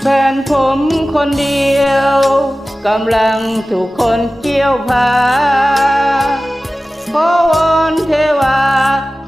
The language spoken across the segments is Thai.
แฟนผมคนเดียวกำลังถูกคนเกี่ยวพาขอวอนเทวา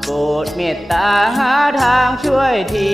โปรดเมตตาหาทางช่วยที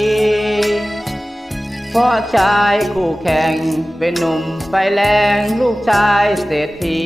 เพราะชายคู่แข่งเป็นหนุ่มไฟแรงลูกชายเศรษฐี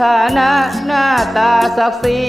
ฐานะหน้าตาศักดิ์ศรี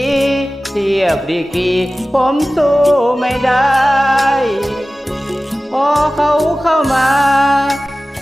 เทียบดีกีผมสู้ไม่ได้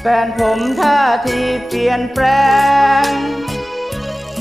ฟนผมท่าทีเปลี่ยนแปลง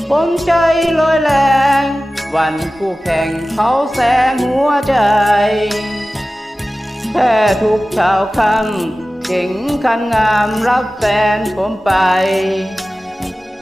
ผมใจลอยแรง วันคู่แข่งเขาแสงหัวใจ แค่ทุกเช้าคำเก่งคันงามรับแฟนผมไป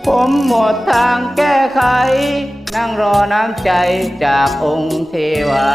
ผมหมดทางแก้ไข นั่งรอน้ำใจจากองค์เทวา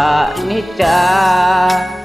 อนิจจา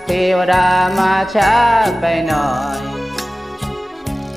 เทวดามาช้าไปหน่อย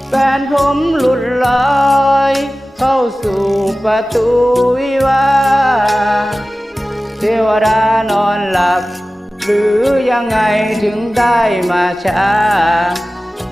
แฟนผมหลุดลอย เข้าสู่ประตูวิวา เทวดานอนหลับ หรือยังไงถึงได้มาช้า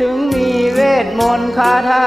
ถึงมีเวทมนต์คาถา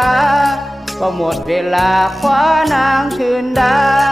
ก็หมดเวลาคว้านางคืนได้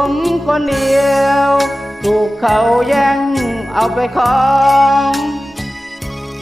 ผมคนเดียว ถูกเขาแย่งเอาไปครอง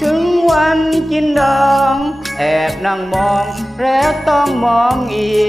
ถึงวันกินดอง แอบนั่งมองแล้วต้องมองอี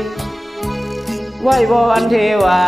กไหววอนเทวา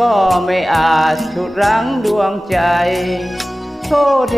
ก็ไม่อาจฉุดรั้งดวงใจ โทษเท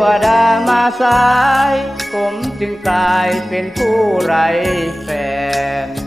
วดามาสาย ผมจึงกลายเป็นผู้ไรแฟน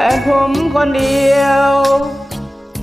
แฟนผมคนเดียว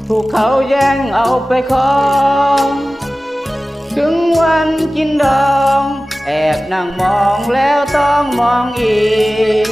ถูกเขาแย่งเอาไปครองถึงวันกินดอง แอบนั่งมองแล้วต้องมองอีก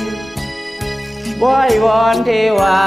วอยวอนเทวา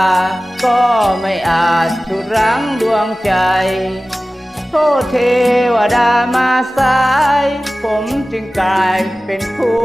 ก็ไม่อาจฉุดรั้งดวงใจ โทษเทวดามาสาย ผมจึงกลายเป็นผู้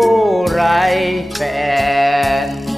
ไร้แฟน